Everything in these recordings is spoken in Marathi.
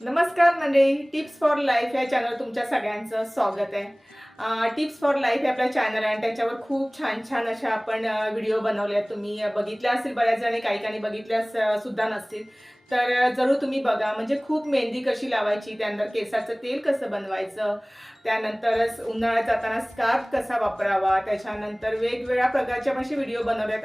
नमस्कार मंडळी टिप्स फॉर लाईफ या चॅनल तुमच्या सगळ्यांचं स्वागत आहे. टिप्स फॉर लाईफ हे आपलं चॅनल आहे आणि त्याच्यावर खूप छान छान अशा आपण व्हिडिओ बनवले आहेत तुम्ही बघितल्या असतील बऱ्याच जणी काही काही बघितल्या सुद्धा नसतील. तर जरूर तुम्ही बघा. म्हणजे खूप मेहंदी कशी लावायची त्यानंतर केसाचं तेल कसं बनवायचं त्यानंतर उन्हाळ्यात जाताना स्कार्फ कसा वापरावा त्याच्यानंतर वेगवेगळ्या प्रकारचे असे व्हिडिओ बनवले आहेत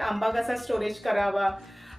आंबा कसा स्टोरेज करावा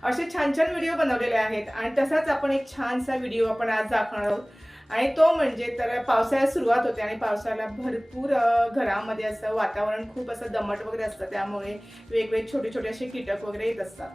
असे छान छान व्हिडिओ बनवलेले आहेत. आणि तसाच आपण एक छानसा व्हिडिओ आपण आज दाखवणार आहोत. आणि तो म्हणजे तर पावसाळ्यात सुरुवात होते आणि पावसाळ्याला भरपूर घरामध्ये असं वातावरण खूप असं दमट वगैरे असतं. त्यामुळे वेगवेगळे छोटे छोटे असे कीटक वगैरे येत असतात.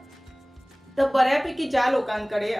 तर बऱ्यापैकी ज्या लोकांकडे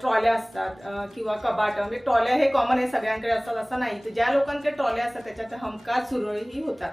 ट्रॉल्या असतात किंवा कबाट म्हणजे ट्रॉल्या हे कॉमन आहे सगळ्यांकडे असतात असं नाही. तर ज्या लोकांकडे ट्रॉल्या असतात त्याच्यात हमखास झुरळही होतात.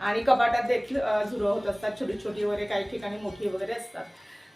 आणि कपाटात देखील झुरळ होत असतात छोटी छोटी वगैरे काही ठिकाणी मोठी वगैरे असतात.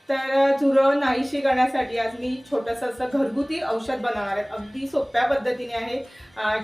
तर झुरळ नाहीशी करण्यासाठी आज मी छोटंसं असं घरगुती औषध बनवणार आहे. अगदी सोप्या पद्धतीने आहे.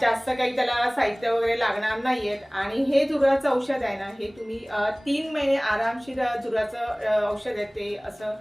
जास्त काही त्याला साहित्य वगैरे लागणार नाही आहेत आणि हे झुरळाचं औषध आहे ना हे तुम्ही तीन महिने आरामशीर अं, झुरळाचं औषध आहे ते असं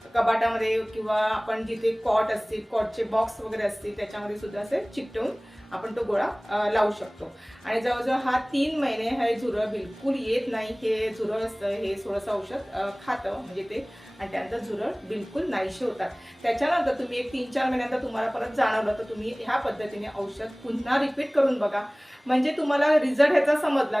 कपाटामध्ये किंवा आपण जिथे कॉट असतील कॉटचे बॉक्स वगैरे असतील त्याच्यामध्ये सुद्धा असे चिकटवून आपण तो गोळा लावू शकतो. आणि जवळजवळ हा तीन महिने हे झुरळ बिलकुल येत नाही. हे झुरळ असतं हे थोडंसं औषध खातं. म्हणजे ते आणि त्यानंतर झुरळ बिलकुल नाहीशी होतात. त्याच्यानंतर तुम्ही एक तीन चार महिन्यानंतर तुम्हाला परत जाणवलं तर तुम्ही ह्या पद्धतीने औषध पुन्हा रिपीट करून बघा. म्हणजे तुम्हाला रिझल्ट ह्याचा समजला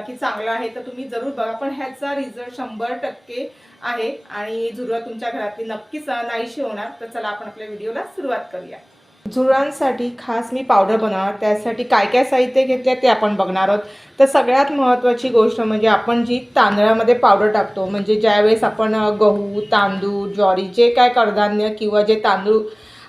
की चांगला आहे तर तुम्ही जरूर बघा. पण ह्याचा रिझल्ट शंभर टक्के आहे आणि झुरळ तुमच्या घरातली नक्कीच नाहीशी होणार. तर चला आपण आपल्या व्हिडिओला सुरुवात करूया. झुरळांसाठी खास मी पावडर बनवणार. त्यासाठी काय काय साहित्य घेतले ते आपण बघणार आहोत. तर सगळ्यात महत्त्वाची गोष्ट म्हणजे आपण जी तांदळामध्ये पावडर टाकतो म्हणजे ज्यावेळेस आपण गहू तांदूळ ज्वारी जे काय कडधान्य किंवा जे तांदूळ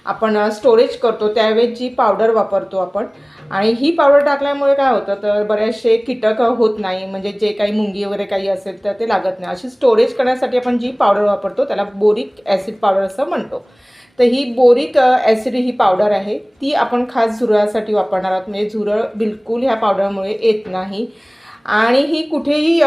आपण स्टोरेज करतो त्यावेळेस जी पावडर वापरतो आपण. आणि ही पावडर टाकल्यामुळे काय होतं तर बरेचसे कीटक होत नाही. म्हणजे जे काही मुंगी वगैरे काही असेल तर ते लागत नाही. अशी स्टोरेज करण्यासाठी आपण जी पावडर वापरतो त्याला बोरिक ॲसिड पावडर असं म्हणतो. तर ही बोरिक ॲसिड ही पावडर आहे. ती आपण खास झुरळासाठी वापरणार आहोत. म्हणजे झुरळ बिलकुल ह्या पावडरमुळे येत नाही. आणि ही कुठेही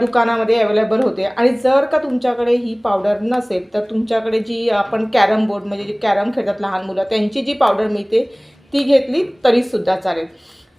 दुकानामध्ये अवेलेबल होते. आणि जर का तुमच्याकडे ही पावडर नसेल तर तुमच्याकडे जी आपण कॅरम बोर्ड म्हणजे जे कॅरम खेळतात लहान मुलं त्यांची जी पावडर मिळते ती घेतली तरीसुद्धा चालेल.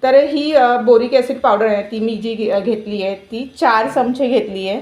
तर ही बोरिक ॲसिड पावडर आहे. ती मी जी घे- घेतली आहे ती चार चमचे घेतली आहे.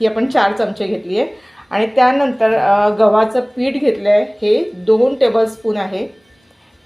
ही आपण चार चमचे घेतली आहे. आणि त्यानंतर गव्हाचं पीठ घेतलं आहे हे दोन टेबलस्पून आहे.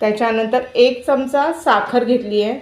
त्याच्यानंतर एक चमचा साखर घेतली आहे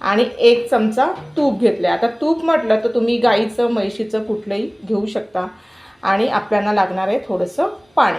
आणि एक चमचा तूप घेतलं आहे आता तूप म्हटलं तर तुम्ही गाईचं म्हैशीचं कुठलंही घेऊ शकता. आणि आपल्याला लागणार आहे थोडंसं पाणी.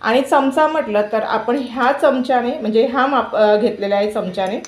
आणि चमचा म्हटलं तर आपण ह्या चमच्याने म्हणजे ह्या माप घेतलेला आहे चमच्याने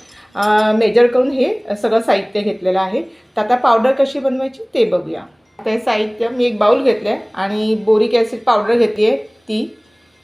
मेजर करून हे सगळं साहित्य घेतलेलं आहे. तर आता पावडर कशी बनवायची ते बघूया. ते साहित्य मी एक बाऊल घेतले आणि बोरिक ॲसिड पावडर घेतली आहे ती.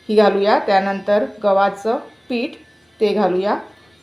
ही घालूया. त्यानंतर गव्हाचं पीठ ते घालूया.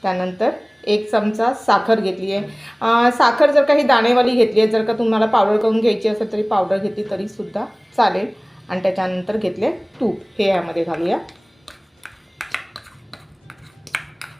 त्यानंतर एक चमचा साखर घेतली आहे साखर जर काही दाणेवाली घेतली आहे जर का तुम्हाला पावडर करून घ्यायची असेल तरी पावडर घेतली तरीसुद्धा चालेल. आणि त्याच्यानंतर घेतले तूप. हे यामध्ये घालूया.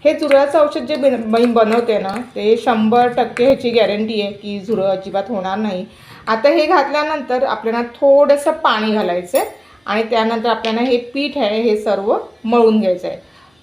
हे झुरळाचं औषध जे बिन मी बनवते ना ते शंभर टक्के ह्याची गॅरंटी आहे की झुरळ अजिबात होणार नाही. आता हे घातल्यानंतर आपल्याला थोडंसं पाणी घालायचं आहे आणि त्यानंतर आपल्याला हे पीठ आहे हे सर्व मळून घ्यायचं आहे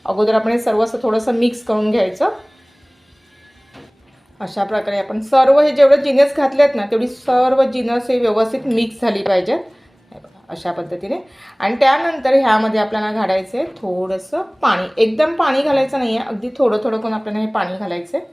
अगोदर आपण हे सर्व असं थोडंसं मिक्स करून घ्यायचं. अशा प्रकारे आपण सर्व हे जेवढे जिनस घातलेत ना तेवढी सर्व जिनस हे व्यवस्थित मिक्स झाली पाहिजेत. अशा पद्धतीने. आणि त्यानंतर ह्यामध्ये आपल्याला घालायचं आहे थोडंसं पाणी. एकदम पाणी घालायचं नाही आहे अगदी थोडं थोडं करून आपल्याला हे पाणी घालायचं आहे.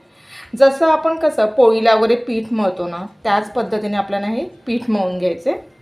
जसं आपण कसं पोळीला वगैरे पीठ मळतो ना त्याच पद्धतीने आपल्याला हे पीठ मळून घ्यायचं आहे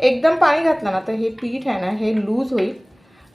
एकदम पाणी घातलं ना तर हे पीठ आहे ना हे लूज होईल.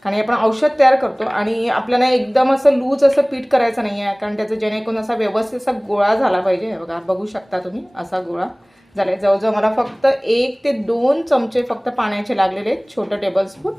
कारण आपण औषध तयार करतो आणि आपल्याला एकदम असं लूज असं पीठ करायचं नाही आहे कारण त्याचं जेणेकरून असा व्यवस्थित असा गोळा झाला पाहिजे. हे बघा बघू शकता तुम्ही असा गोळा. झाले. जवळजवळ मला फक्त एक ते दोन चमचे फक्त पाण्याचे लागलेले आहेत छोटं टेबलस्पून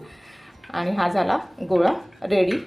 आणि हा झाला गोळा रेडी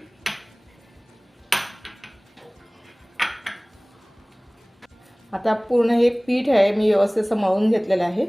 आता पूर्ण हे पीठ आहे मी व्यवस्थित असं मळून घेतलेलं आहे.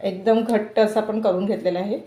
एकदम घट्ट असं पण करून घेतलेलं आहे.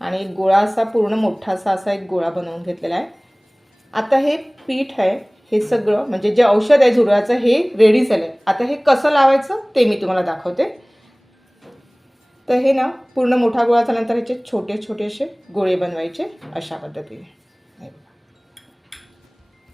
आणि गोळा असा पूर्ण मोठासा असा एक गोळा बनवून घेतलेला आहे. आता हे पीठ आहे हे सगळं म्हणजे जे औषध आहे झुरळाचं हे रेडी झालं आहे आता हे कसं लावायचं ते मी तुम्हाला दाखवते. तर हे ना पूर्ण मोठा गोळा झाल्यानंतर ह्याचे छोटे छोटे असे गोळे बनवायचे अशा पद्धतीने.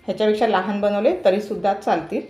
ह्याच्यापेक्षा लहान बनवले तरीसुद्धा चालतील.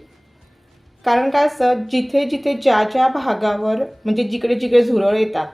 कारण काय असतं जिथे जिथे ज्या ज्या भागावर म्हणजे जिकडे जिकडे झुरळ येतात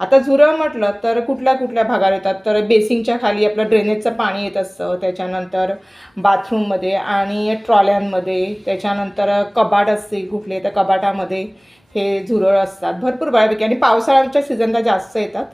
आता झुरळ म्हटलं तर कुठल्या कुठल्या भागावर येतात? तर बेसिंगच्या खाली आपलं ड्रेनेजचं पाणी येत असतं त्याच्यानंतर बाथरूममध्ये आणि ट्रॉल्यांमध्ये त्याच्यानंतर कबाट असते कुठले तर कबाटामध्ये हे झुरळ असतात. भरपूर बऱ्यापैकी. आणि पावसाळ्याच्या सीझनला जास्त येतात.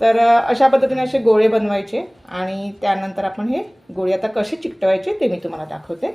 तर अशा पद्धतीने असे गोळे बनवायचे आणि त्यानंतर आपण हे गोळे आता कसे चिकटवायचे ते मी तुम्हाला दाखवते.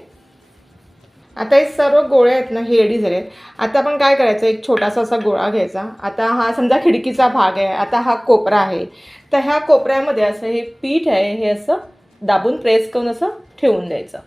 आता हे सर्व गोळे आहेत ना हे रेडी झाले आहेत आता आपण काय करायचं? एक छोटासा असा गोळा घ्यायचा. आता हा समजा खिडकीचा भाग आहे. आता हा कोपरा आहे. तर ह्या कोपऱ्यामध्ये असं हे पीठ आहे हे असं दाबून प्रेस करून असं ठेवून द्यायचं.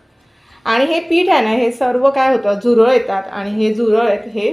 आणि हे पीठ आहे ना हे सर्व काय होतं? झुरळ येतात. आणि हे झुरळ आहेत हे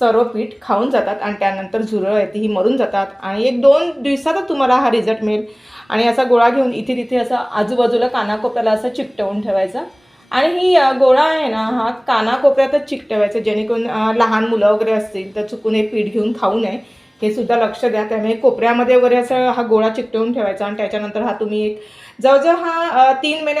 सर्व पीठ खाऊन जातात आणि त्यानंतर झुरळ आहेत ही मरून जातात. आणि एक दोन दिवसातच तुम्हाला हा रिझल्ट मिळेल. आणि असा गोळा घेऊन इथे तिथे असं आजूबाजूला कानाकोपऱ्याला असं चिकटवून ठेवायचा. आणि ही गोळा आहे ना हा कानाकोपऱ्यातच चिकटवायचा जेणेकरून लहान मुलं वगैरे असतील तर चुकून हे पीठ घेऊन खाऊ नये. हे सुद्धा लक्ष द्या. त्यामुळे कोपऱ्यामध्ये वगैरे असं हा गोळा चिकटवून ठेवायचा आणि त्याच्यानंतर हा तुम्ही एक जवळजवळ हा तीन महिने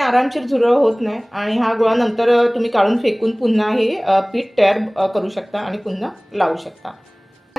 आरामशीर झुरळ होत नाही आणि हा गोळा नंतर तुम्ही काढून फेकून पुन्हा हे पीठ तयार करू शकता आणि पुन्हा लावू शकता.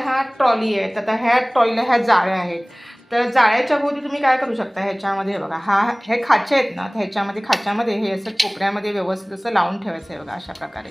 ह्या ट्रॉली आहेत आता ह्या ट्रॉलीला ह्या जाळ्या आहेत. तर जाळ्याच्या भोवती तुम्ही काय करू शकता ह्याच्यामध्ये हे बघा हा हे खाचे आहेत ना तर ह्याच्यामध्ये खाच्यामध्ये हे असं कोपऱ्यामध्ये व्यवस्थित असं लावून ठेवायचं आहे बघा अशा प्रकारे.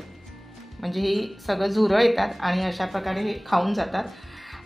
म्हणजे ही सगळं झुरं येतात आणि अशा प्रकारे हे खाऊन जातात.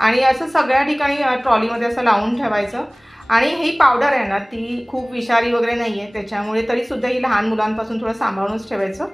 आणि असं सगळ्या ठिकाणी ट्रॉलीमध्ये असं लावून ठेवायचं. आणि ही पावडर आहे ना ती खूप विषारी वगैरे नाही आहे त्याच्यामुळे तरीसुद्धा ही लहान मुलांपासून थोडं सांभाळूनच ठेवायचं.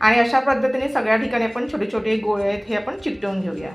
आणि अशा पद्धतीने सगळ्या ठिकाणी आपण छोटे छोटे गोळे आहेत हे आपण चिकटवून घेऊया.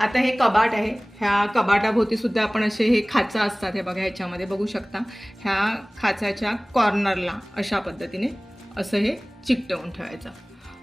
आता हे कबाट आहे. ह्या कबाटाभोवती सुद्धा आपण असे हे खाचा असतात हे बघा ह्याच्यामध्ये बघू शकता. ह्या खाचाच्या कॉर्नरला अशा पद्धतीने असं हे चिकटवून ठेवायचं.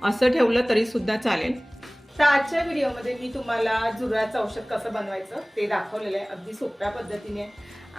असं ठेवलं तरी सुद्धा चालेल. तर आजच्या व्हिडिओमध्ये मी तुम्हाला जुराचं औषध कसं बनवायचं ते दाखवलेलं आहे. अगदी सोप्या पद्धतीने.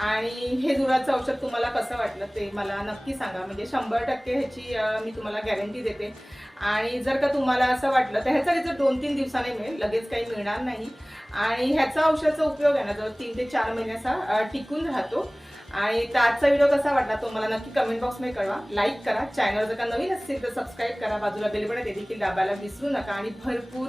आणि हे जुराचं औषध तुम्हाला कसं वाटलं ते मला नक्की सांगा. म्हणजे शंभर टक्के ह्याची मी तुम्हाला गॅरंटी देते. आणि जर का तुम्हाला असं वाटलं तर ह्याचा रिझल्ट दोन तीन दिवसाने मिळेल. लगेच काही मिळणार नाही. आणि ह्याचा औषधाचा उपयोग आहे ना जवळ तीन ते चार महिन्याचा टिकून राहतो. आणि तर आजचा व्हिडिओ कसा वाटला तो मला नक्की कमेंट बॉक्समध्ये कळवा. लाईक करा. चॅनल जर का नवीन असतील तर सबस्क्राईब करा. बाजूला बेलबटन ते देखील दाबायला विसरू नका. आणि भरपूर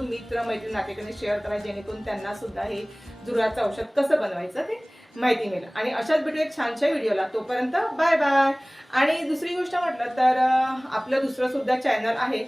मित्र मैत्रीण नातेकडे शेअर करा जेणेकरून त्यांना सुद्धा हे जुराचं औषध कसं बनवायचं ते माहिती मिळेल. आणि अशाच भेटू एक छानशा व्हिडिओला तोपर्यंत बाय बाय आणि दुसरी गोष्ट म्हटलं तर आपलं दुसरं सुद्धा चॅनल आहे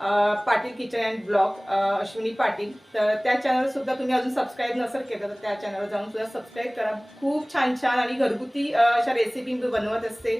Patil kitchen and blog Ashwini Patil. तर त्या चॅनलसुद्धा तुम्ही अजून सबस्क्राईब नसेल केलं तर त्या चॅनलवर जाऊन सुद्धा सबस्क्राईब करा. खूप छान छान आणि घरगुती अशा रेसिपी मी बनवत असते.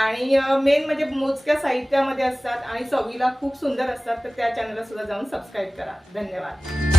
आणि मेन म्हणजे मोजक्या साहित्यामध्ये असतात आणि चवीला खूप सुंदर असतात तर त्या चॅनलला सुद्धा जाऊन सबस्क्राईब करा. धन्यवाद.